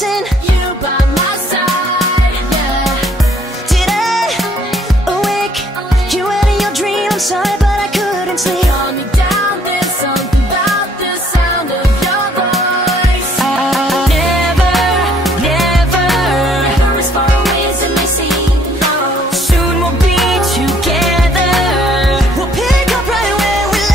dancing.